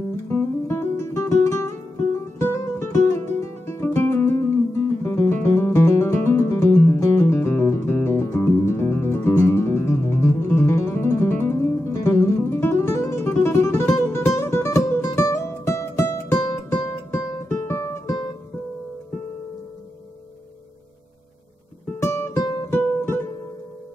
Mm-hmm.